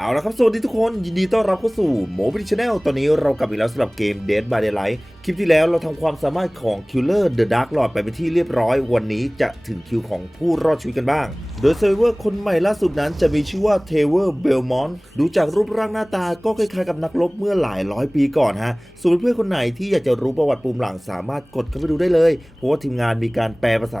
เอาละครับสวัสดีทุกคน ยินดีต้อนรับเข้าสู่โมบิชแนลตอนนี้เรากลับอีกแล้วสำหรับเกม Dead by Daylight คลิปที่แล้วเราทำความสามารถของ Killer The Dark Lord ไปเป็นที่เรียบร้อย วันนี้จะถึงคิวของผู้รอดชีวิตกันบ้าง โดยเซอร์ฟเวอร์คนใหม่ล่าสุดนั้นจะมีชื่อว่า t a v e r Belmont ดูจากรูปร่างหน้าตาก็คล้ายๆกับนักรบเมื่อหลายร้อยปีก่อนฮะส่วนเพื่อนๆคนไหนที่อยากจะรู้ประวัติปุ่มหลังสามารถกดเข้าไปดูได้เลย เพราะว่าทีมงานมีการแปลภาษา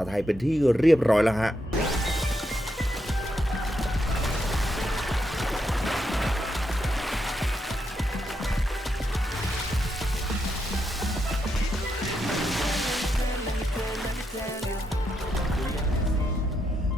ไทยเป็นที่เรียบร้อยแล้วฮะ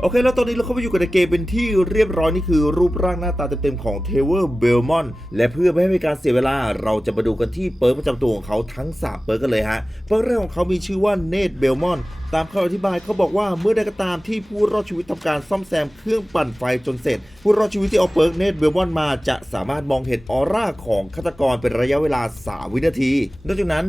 โอเค แล้วตอนนี้เราเข้าไปอยู่กับในเกมเป็นที่เรียบร้อยนี่คือรูปร่างหน้าตาเต็มๆของเทเวอร์เบลมอนและเพื่อไม่ให้เป็นการเสียเวลา เราจะมาดูกันที่เปิร์ประจำตัวของเขาทั้ง3เปิร์กกันเลยฮะเปิร์แรกของเขามีชื่อว่าเนทเบลมอน ตามคำอธิบายเขาบอกว่าเมื่อใดก็ตามที่ผู้รอดชีวิตทำการซ่อมแซมเครื่องปั่นไฟจนเสร็จ ผู้รอดชีวิตที่เอาเปิร์กเนตเบลมอนมาจะสามารถมองเห็นออร่าของฆาตกรเป็นระยะเวลา 3 วินาที นอกจากนั้น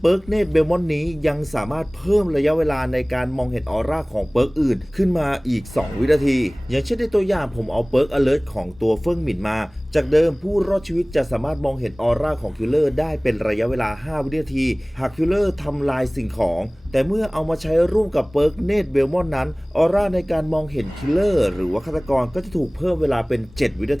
เปิร์กเนตเบลมอนนี้ยังสามารถเพิ่มระยะเวลาในการมองเห็นออร่าของเปิร์กอื่นขึ้นมาอีก 2 วินาที อย่างเช่นในตัวอย่างผมเอาเปิร์ก alert ของตัวเฟิ่งหมินมา จากเดิมผู้รอดชีวิตจะสามารถมองเห็นออร่าของคิลเลอร์ได้เป็นระยะเวลา 5 วินาที หากคิลเลอร์ทำลายสิ่งของ แต่เมื่อเอามาใช้ร่วมกับเปิร์กเนตเบลมอนนั้น ออร่าในการมองเห็นคิลเลอร์หรือว่าฆาตกรก็จะถูกเพิ่มเวลาเป็น 7 วินา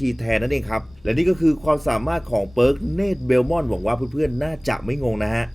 ทีแทนนั่นเองครับ และนี่ก็คือความสามารถของเปิร์กเนตเบลมอนหวังว่าเพื่อนๆน่าจะไม่งงนะฮะ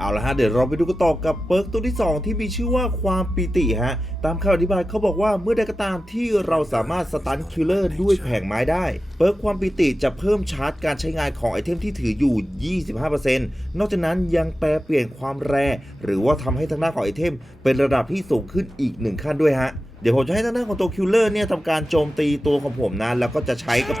เอาละฮะเดี๋ยวเราไปดูกันต่อกับเปิร์กตัวที่ 2 ที่มีชื่อว่าความปีติฮะตามคำอธิบายเขาบอกว่าเมื่อใดก็ตามที่เราสามารถสตันคิลเลอร์ด้วยแผงไม้ได้ เปิร์กความปีติจะเพิ่มชาร์จการใช้งานของไอเทมที่ถืออยู่ 25%นอกจากนั้นยังแปลเปลี่ยนความแรงหรือว่าทำให้ทางหน้าของไอเทม เป็นระดับที่สูงขึ้นอีกหนึ่งขั้นด้วยฮะ เดี๋ยวผมจะให้ทางด้านของตัวคิลเลอร์เนี่ยทำการโจมตีตัวของผมนะแล้วก็จะใช้กระเ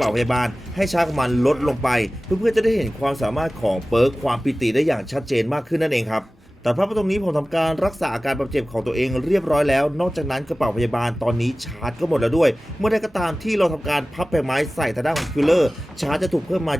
ป๋าพยาบาล ให้ชาร์จมันลดลงไป เพื่อๆจะได้เห็นความสามารถของเปิร์กความปิติได้อย่างชัดเจนมากขึ้นนั่นเองครับ แต่ภาพตรงนี้ผมทำการรักษาอาการบาดเจ็บของตัวเองเรียบร้อยแล้ว นอกจากนั้นกระเป๋าพยาบาลตอนนี้ชาร์จก็หมดแล้วด้วย เมื่อใดก็ตามที่เราทำการพับแผ่นไม้ใส่ทางด้านของคิลเลอร์ชาร์จจะถูกเพิ่มมา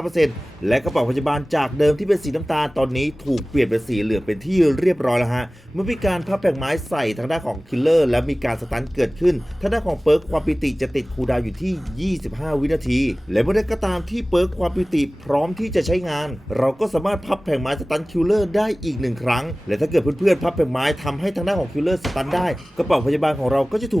25%และกระเป๋าพยาบาลจากเดิมที่เป็นสีน้ำตาลตอนนี้ถูกเปลี่ยนเป็นสีเหลืองเป็นที่เรียบร้อยแล้วฮะเมื่อมีการพับแผ่นไม้ใส่ทางด้านของคิลเลอร์และมีการสตันเกิดขึ้นทางด้านของเปิร์กความปิติจะติดคูดาวอยู่ที่ 25 วินาที และเมื่อใดก็ตามที่เปิร์กความปิติพร้อมที่จะใช้งาน เราก็สามารถพับแผ่นไม้สตันคิลเลอร์ได้อีกหนึ่งครั้ง และถ้าเกิดเพื่อนๆพับแผ่นไม้ทำให้ทางด้านของคิลเลอร์สตันได้ กระเป๋าพยาบาลของเราก็จะถู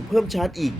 กเพิ่มชาร์จอีก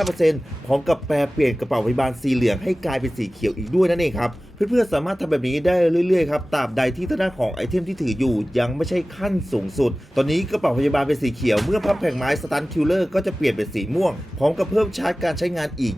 25%พร้อมกับแปลเปลี่ยนกระเป๋าพยาบาลสีเหลืองให้กลายเป็นสีเขียวอีกด้วยนั่นเองครับเพื่อนๆสามารถทำแบบนี้ได้เรื่อยๆครับตราบใดที่ทางด้านของไอเทมที่ถืออยู่ยังไม่ใช่ขั้นสูงสุด ตอนนี้กระเป๋าพยาบาลเป็นสีเขียว เมื่อพับแผงไม้สตันคิลเลอร์ก็จะเปลี่ยนเป็นสีม่วง พร้อมกับเพิ่มชาร์จการใช้งานอีก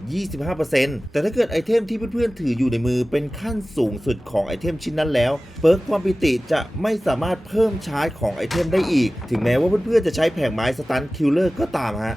25%แต่ถ้าเกิดไอเทมที่เพื่อนๆถืออยู่ในมือเป็นขั้นสูงสุดของไอเทมชิ้นนั้นแล้วเปิร์กความปิติจะไม่สามารถเพิ่มชาร์จของไอเทมได้อีก ถึงแม้ว่าเพื่อนๆจะใช้แผงไม้สตันคิลเลอร์ก็ตามฮะ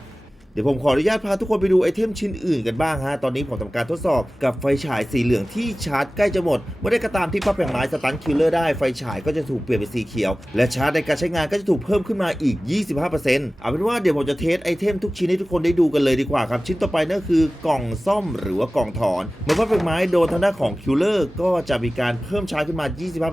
ดี๋ยวผมขออนุญาตพาทุกคนไปดูไอเทมชิ้นอื่นกันบ้างฮะ ตอนนี้ผมทำการทดสอบกับไฟฉายสีเหลืองที่ชาร์จใกล้จะหมด เมื่อได้กระตามที่พับแผงไม้สตันคิลเลอร์ได้ไฟฉายก็จะถูกเปลี่ยนเป็นสีเขียว และชาร์จในการใช้งานก็จะถูกเพิ่มขึ้นมาอีก 25%เอาเป็นว่าเดี๋ยวผมจะเทสไอเทมทุกชิ้นให้ทุกคนได้ดูกันเลยดีกว่าครับชิ้นต่อไปนั่นคือกล่องซ่อมหรือว่ากล่องถอนเมื่อพับแผงไม้โดนทางด้านของคิลเลอร์ก็จะมีการเพิ่มชาร์จขึ้นมา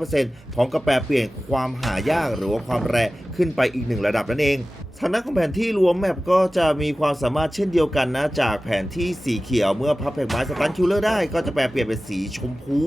25%พร้อมกับแปลเปลี่ยนความหายากหรือว่าความแรงขึ้นไปอีกหนึ่งระดับนั่นเอง ทางด้านของแผนที่รวมแมปก็จะมีความสามารถเช่นเดียวกันนะ จากแผนที่สีเขียวเมื่อพับแผงไม้สตันคิลเลอร์ได้ก็จะแปลเปลี่ยนเป็นสีชมพู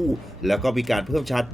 แล้วก็มีการเพิ่มชาร์จ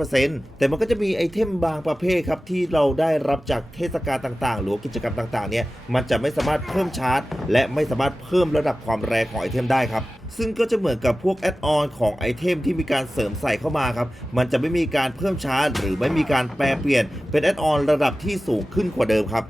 25%แต่มันก็จะมีไอเทมบางประเภทครับ ที่เราได้รับจากเทศกาลต่างๆ หรือกิจกรรมต่างๆเนี่ยมันจะไม่สามารถเพิ่มชาร์จ และไม่สามารถเพิ่มระดับความแรงของไอเทมได้ครับซึ่งก็จะเหมือนกับพวกแอดออนของไอเทมที่มีการเสริมใส่เข้ามาครับ มันจะไม่มีการเพิ่มชาร์จ หรือไม่มีการแปลเปลี่ยนเป็นแอดออนระดับที่สูงขึ้นกว่าเดิมครับ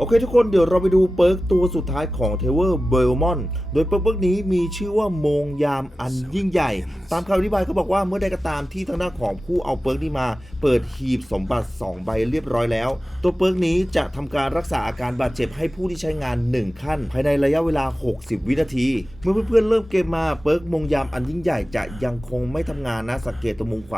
โอเคทุกคนเดี๋ยวเราไปดูเปิร์กตัวสุดท้ายของเทเวอร์เบลมอนโดยเปิร์กนี้มีชื่อว่าโมงยามอันยิ่งใหญ่ ตามคำอธิบายเขาบอกว่าเมื่อใดก็ตามที่ทางด้านของผู้เอาเปิร์กนี้มา เปิดหีบสมบัติ 2 ใบเรียบร้อยแล้ว ตัวเปิร์กนี้จะทำการรักษาอาการบาดเจ็บให้ผู้ที่ใช้งาน 1 ขั้น ภายในระยะเวลา 60 วินาที เมื่อเพื่อนๆเริ่มเกมมาเปิร์กโมงยามอันยิ่งใหญ่จะยังคงไม่ทำงานนะสังเกตตรงมุมขว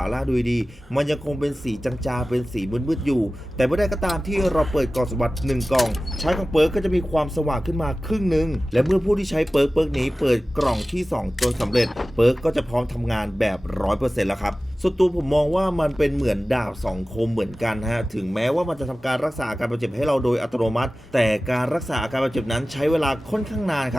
าล่างดูดี มันยังคงเป็นสีจางๆเป็นสีมืดๆอยู่ แต่เมื่อใดก็ตามที่เราเปิดกล่องสมบัติหนึ่งกล่องใช้ของเปิร์กก็จะมีความสว่างขึ้นมาครึ่งหนึ่งและเมื่อผู้ที่ใช้เปิร์กเปิร์กนี้เปิดกล่องที่ 2 จนสำเร็จเปิร์กก็จะพร้อมทำงานแบบ 100%แล้วครับ ส่วนตัวผมมองว่ามันเป็นเหมือนดาบสองคมเหมือนกันฮะ ถึงแม้ว่ามันจะทำการรักษาอาการบาดเจ็บให้เราโดยอัตโนมัติ แต่การรักษาอาการบาดเจ็บนั้นใช้เวลาค่อนข้างนานค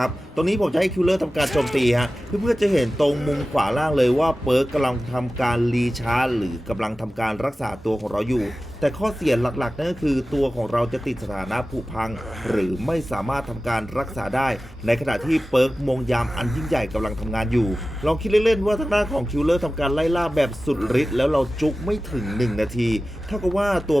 รับ ตรงนี้ผมจะให้คิลเลอร์ทำการโจมตีฮะ เพื่อนๆจะเห็นตรงมุมขวาล่างเลยว่าเปิร์กกำลังทำการรีชาร์จหรือกำลังทำการรักษาตัวของเราอยู่ แต่ข้อเสียหลักๆนั่นก็คือตัวของเราจะติดสถานะผุพัง หรือไม่สามารถทำการรักษาได้ ในขณะที่เปิร์กมงยามอันยิ่งใหญ่กำลังทำงานอยู่ลองคิดเล่นๆว่าทางด้านของคิลเลอร์ทำการไล่ล่าแบบสุดฤทธิ์แล้วเราจุกไม่ถึง 1 นาที เท่ากับว่าตัว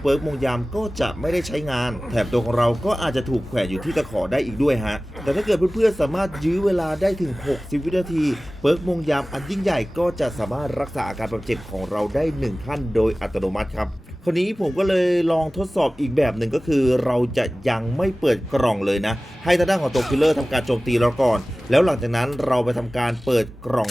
เปิร์กมงยามก็จะไม่ได้ใช้งาน แถมตัวของเราก็อาจจะถูกแขวนอยู่ที่ตะขอได้อีกด้วยฮะ แต่ถ้าเกิดเพื่อนๆสามารถยื้อเวลาได้ถึง 60 วินาที เปิร์กมงยามอันยิ่งใหญ่ก็จะสามารถรักษาอาการบาดเจ็บของเราได้หนึ่งขั้นโดยอัตโนมัติครับคราวนี้ผมก็เลยลองทดสอบอีกแบบหนึ่งก็คือเราจะยังไม่เปิดกล่องเลยนะ ให้ทางด้านของตัวคิลเลอร์ทำการโจมตีเราก่อน แล้วหลังจากนั้นเราไปทำการเปิดกล่อง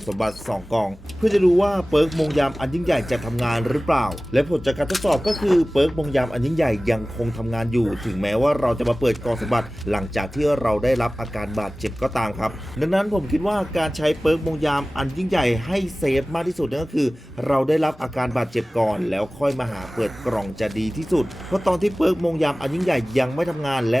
สมบัติ 2 กล่อง พื่อจะดูว่าเปิร์กมงยามอันยิ่งใหญ่จะทำงานหรือเปล่า และผลจากการทดสอบก็คือเปิร์กมงยามอันยิ่งใหญ่ยังคงทำงานอยู่ ถึงแม้ว่าเราจะมาเปิดกล่องสมบัติหลังจากที่เราได้รับอาการบาดเจ็บก็ตามครับ ดังนั้นผมคิดว่าการใช้เปิร์กมงยามอันยิ่งใหญ่ให้เซฟมากที่สุดนั่นก็คือ เราได้รับอาการบาดเจ็บก่อน แล้วค่อยมาหาเปิดกล่องจะดีที่สุด เพราะตอนที่เปิร์กมงยามอันยิ่งใหญ่ยังไม่ทำงาน และ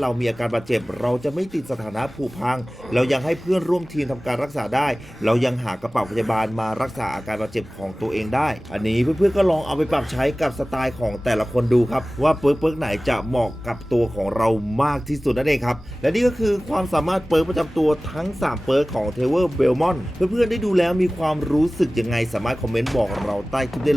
เรามีอาการบาดเจ็บ เราจะไม่ติดสถานะผุพัง เรายังให้เพื่อนร่วมทีมทำการรักษาได้ เรายังหากระเป๋าพยาบาลมารักษาอาการบาดเจ็บของตัวเองได้ อันนี้เพื่อนๆก็ลองเอาไปปรับใช้กับสไตล์ของแต่ละคนดูครับ ว่าเปิร์กเปิร์กไหนจะเหมาะกับตัวของเรามากที่สุดนั่นเองครับ และนี่ก็คือความสามารถเปิร์กประจำตัวทั้ง 3 เปิร์กของเทเวอร์เบลมอนเพื่อนๆได้ดูแล้วมีความรู้สึกยังไงสามารถคอมเมนต์บอกเราใต้คลิปได้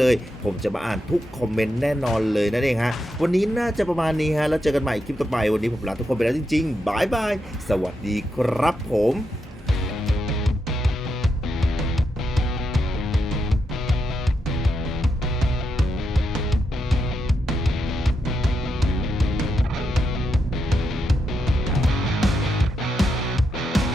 เลย ผมจะมาอ่านทุกคอมเมนต์แน่นอนเลยนั่นเองฮะวันนี้น่าจะประมาณนี้ฮะแล้วเจอกันใหม่คลิปต่อไปวันนี้ผมลาทุกคนไปแล้วจริงๆบายบายสวัสดีครับผม